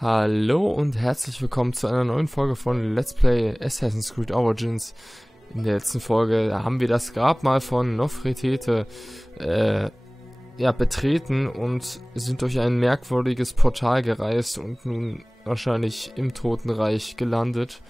Hallo und herzlich willkommen zu einer neuen Folge von Let's Play Assassin's Creed Origins. In der letzten Folge haben wir das Grabmal von Nofretete äh, ja, betreten und sind durch ein merkwürdiges Portal gereist und nun wahrscheinlich im Totenreich gelandet.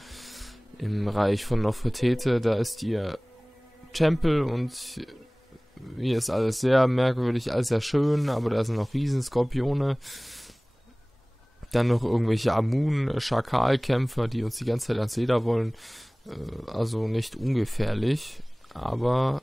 Im Reich von Nofretete, da ist ihr Tempel und hier ist alles sehr merkwürdig, alles sehr schön, aber da sind noch Riesenskorpione. Dann noch irgendwelche Amun-Schakalkämpfer, die uns die ganze Zeit ans Leder wollen. Äh, also nicht ungefährlich, aber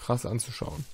krass anzuschauen.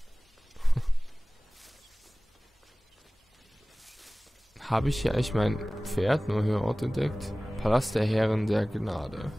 Habe ich hier eigentlich mein Pferd nur hier Ort entdeckt? Palast der Herren der Gnade.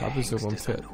Habe ich sogar ein Pferd.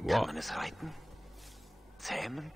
Wow. Kann man es reiten? Zähmen?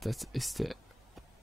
Das ist der.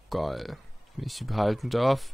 Geil. Wenn ich sie behalten darf,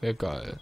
wäre geil.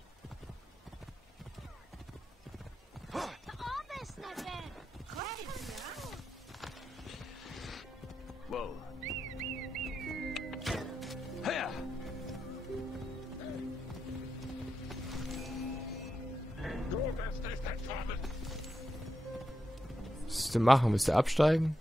Du machen? Müsst ihr absteigen?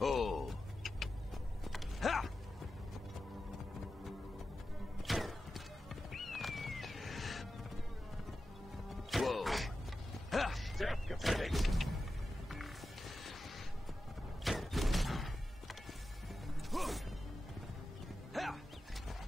Oh.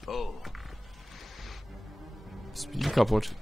Oh. Kaputt.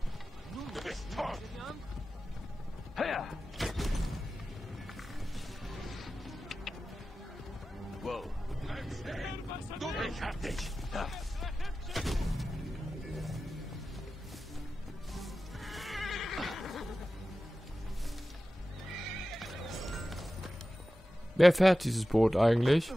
Wer fährt dieses Boot eigentlich?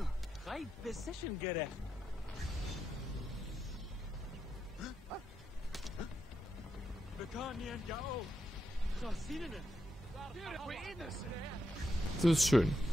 Das ist schön.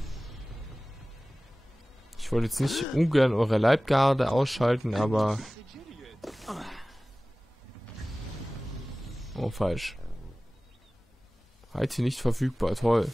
Ich wollte jetzt nicht ungern eure Leibgarde ausschalten, aber... Oh, falsch. Halt hier nicht verfügbar, toll.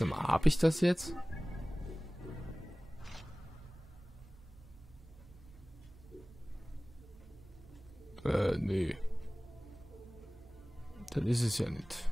Sag mal, hab ich das jetzt? Äh, nee. Dann ist es ja nicht.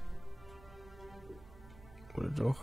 Oder doch?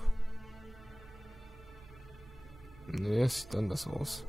Nee, es sieht anders aus.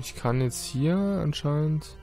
Ich kann jetzt hier anscheinend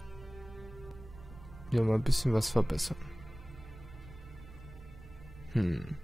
ja mal ein bisschen was verbessern. Hm.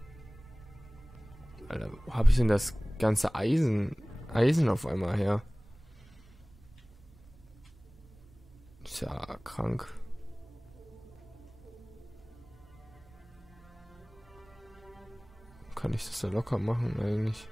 Alter, wo habe ich denn das ganze Eisen, Eisen auf einmal her? Ist ja krank. Kann ich das da locker machen eigentlich?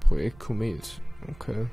Projekt Komet. Okay.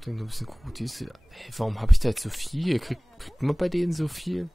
Bringt ein bisschen Krokodils. Hey, warum habe ich da jetzt so viel? Kriegt, kriegt man bei denen so viel?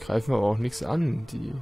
Greifen aber auch nichts an, die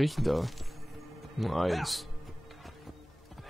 krieg da? Nur eins.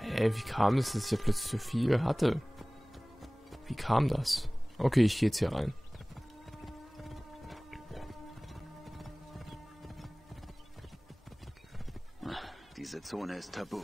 Hä, wie kam es, dass ich ja plötzlich so viel hatte? Wie kam das? Okay, ich gehe jetzt hier rein. Diese Zone ist tabu.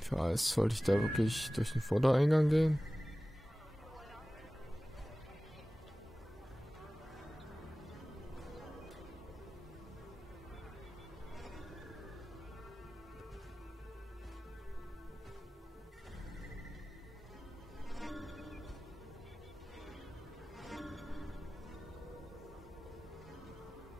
Für alles sollte ich da wirklich durch den Vordereingang gehen?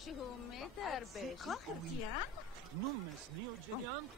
Shumë tërë besh. Ka hërtian? Numës një o gjerian?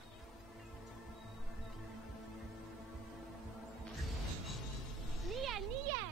Nia, nia!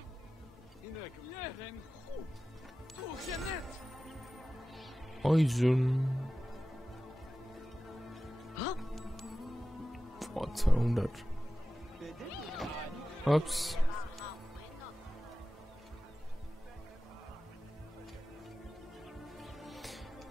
İnek lehen hu! Tu cennet! Oysun. Vor 200. Ups.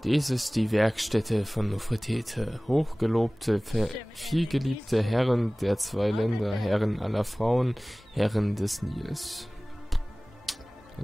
Dies ist die Werkstätte von Nofretete, hochgelobte, ver- vielgeliebte Herren der zwei Länder, Herren aller Frauen, Herren des Nils.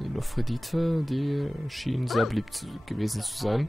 Die Nofretite, die schien sehr beliebt gewesen zu sein.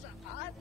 Saad.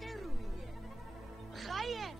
Heruie. Chaie!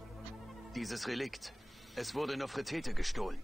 Dieses Relikt. Es wurde Nofretete gestohlen.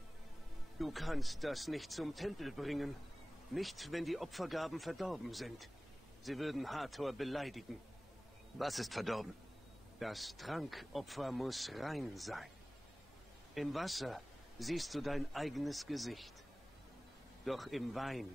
Du kannst das nicht zum Tempel bringen. Nicht, wenn die Opfergaben verdorben sind. Sie würden Hathor beleidigen. Was ist verdorben? Das Trankopfer muss rein sein. Im Wasser siehst du dein eigenes Gesicht. Doch im Wein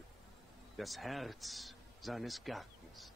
das Herz seines Gartens.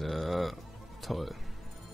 Ja, toll.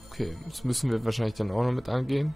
Okay, das müssen wir wahrscheinlich dann auch noch mit angehen.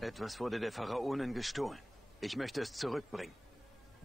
Etwas wurde der Pharaonen gestohlen. Ich möchte es zurückbringen.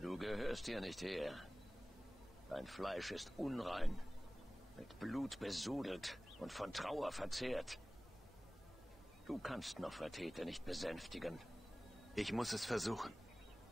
Du gehörst hier nicht her. Dein Fleisch ist unrein, mit Blut besudelt und von Trauer verzehrt. Du kannst Nofretete nicht besänftigen. Ich muss es versuchen.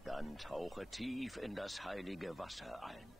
Dann tauche tief in das heilige Wasser ein.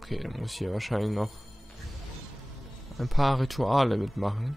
Okay, dann muss ich hier wahrscheinlich noch ein paar Rituale mitmachen.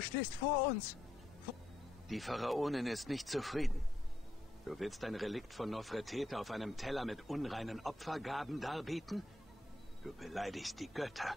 Du stehst vor uns. Die Pharaonin ist nicht zufrieden. Du willst ein Relikt von Nofretete auf einem Teller mit unreinen Opfergaben darbieten? Du beleidigst die Götter.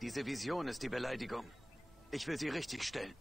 Diese Vision ist die Beleidigung. Ich will sie richtig stellen.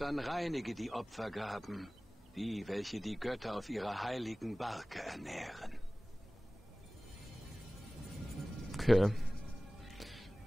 Dann reinige die Opfergaben, die, welche die Götter auf ihrer heiligen Barke ernähren. Okay.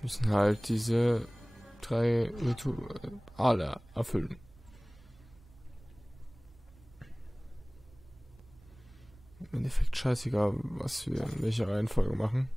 Müssen halt diese drei Rituale erfüllen. Im Endeffekt scheißegal, was wir in welcher Reihenfolge machen.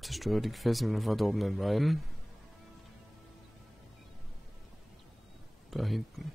Zerstöre die Gefäße mit dem verdorbenen Wein. Da hinten.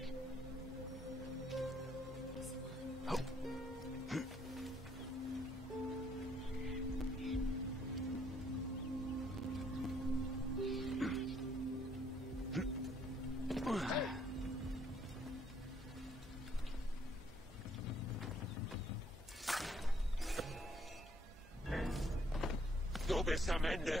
bis am Ende.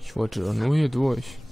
Ich wollte doch nur hier durch.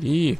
Ih.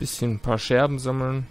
Bisschen ein paar Scherben sammeln.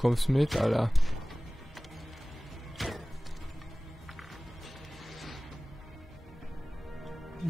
Kommst mit, Alter.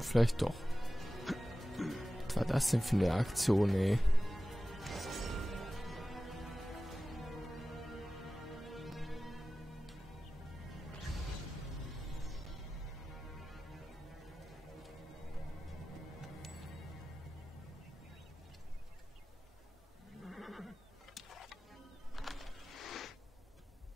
Vielleicht doch. Was war das denn für eine Aktion, ey?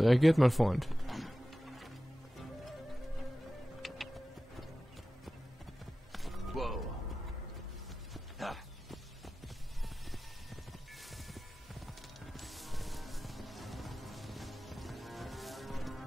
Reagiert, mein Freund.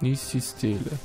Nisi Stele.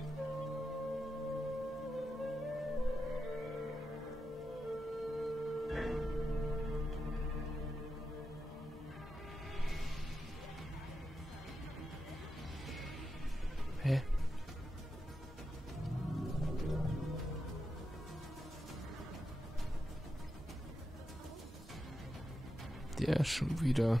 Der schon wieder.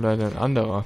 Leider ein anderer.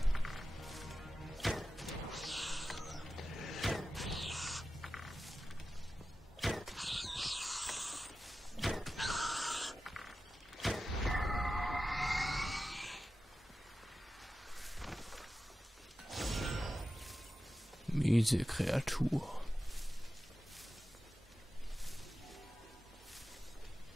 Miese Kreatur.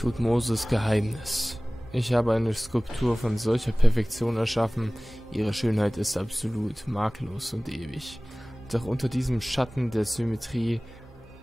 Tutmoses Geheimnis. Ich habe eine Skulptur von solcher Perfektion erschaffen, ihre Schönheit ist absolut, makellos und ewig. Doch unter diesem Schatten der Symmetrie,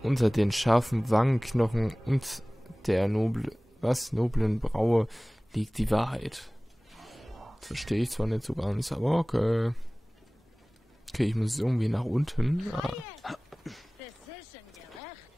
unter den scharfen Wangenknochen und der noble, was, noblen Braue liegt die Wahrheit. Verstehe ich zwar nicht so ganz, aber okay. Okay, ich muss irgendwie nach unten. Ah, Decision gerecht.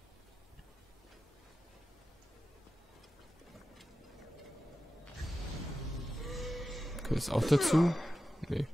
Gehört es auch dazu? Nee.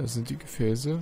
Okay, da sind die Gefäße.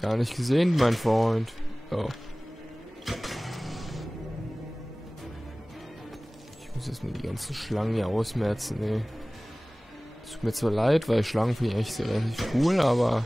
Gar nicht gesehen, mein Freund. Oh. Ich muss erstmal die ganzen Schlangen hier ausmerzen, ey. Tut mir zwar leid, weil Schlangen finde ich echt sehr cool, aber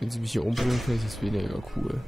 wenn sie mich hier umbringen, finde ich das weniger cool.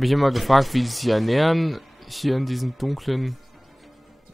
Habe mich immer gefragt, wie sie sich ernähren hier in diesen dunklen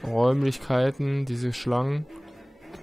Räumlichkeiten, diese Schlangen.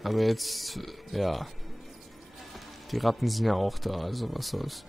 Aber jetzt, ja. Die Ratten sind ja auch da, also was soll's.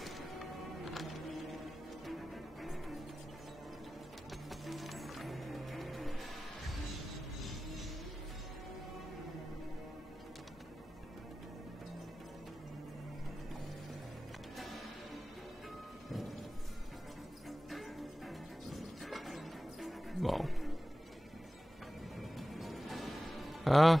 Ah.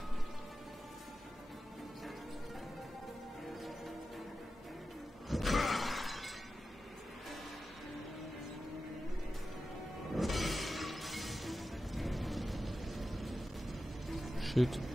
Shit.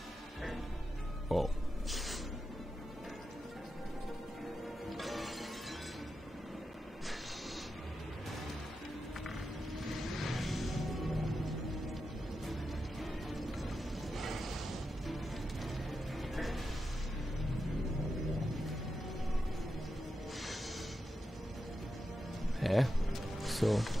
So.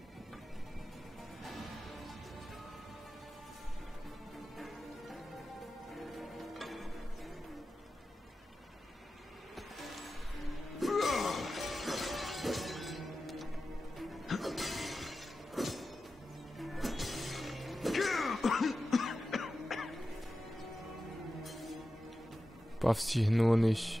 Darfst hier nur nicht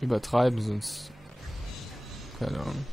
übertreiben, sonst. Keine Ahnung.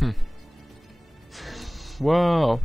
Hm. Wow.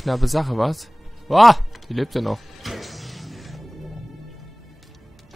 Knappe Sache, was? Wow, die lebt ja noch.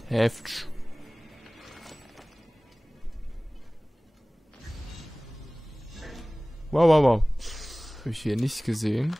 Heft. Wow, wow, wow. Habe ich hier nicht gesehen.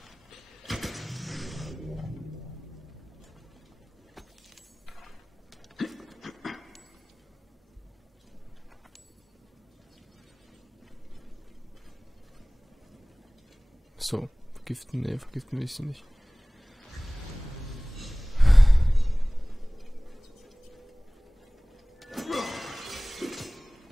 So, vergiften, ne, vergiften will ich sie nicht.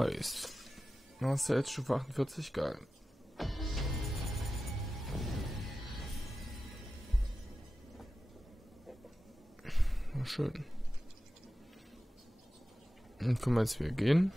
Nice. Master Edge Stufe 48, geil. Na schön. Und können wir jetzt wieder gehen.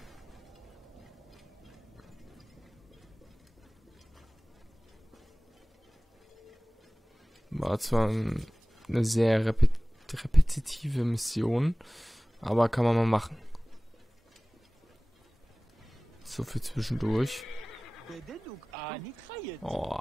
War zwar ein, eine sehr repet repetitive Mission, aber kann man mal machen. So viel zwischendurch. Oh.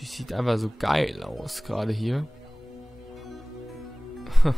Die sieht einfach so geil aus, gerade hier.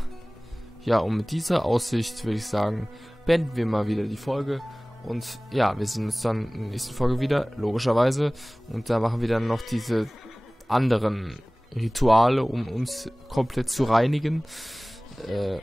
ja, und mit dieser Aussicht würde ich sagen, beenden wir mal wieder die Folge. Und ja, wir sehen uns dann in der nächsten Folge wieder, logischerweise. Und da machen wir dann noch diese anderen Rituale, um uns komplett zu reinigen. Äh,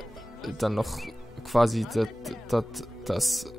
dann noch quasi das, das, das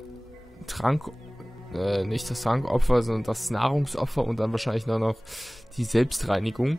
Trank, äh, nicht das Trankopfer, sondern das Nahrungsopfer und dann wahrscheinlich noch, noch die Selbstreinigung,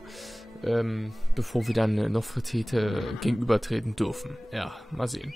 ähm, bevor wir dann äh, Nofretete gegenübertreten dürfen. Ja, mal sehen.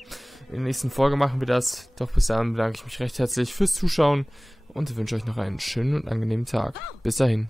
In der nächsten Folge machen wir das. Doch bis dahin bedanke ich mich recht herzlich fürs Zuschauen und wünsche euch noch einen schönen und angenehmen Tag. Bis dahin.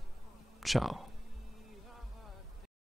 Ciao.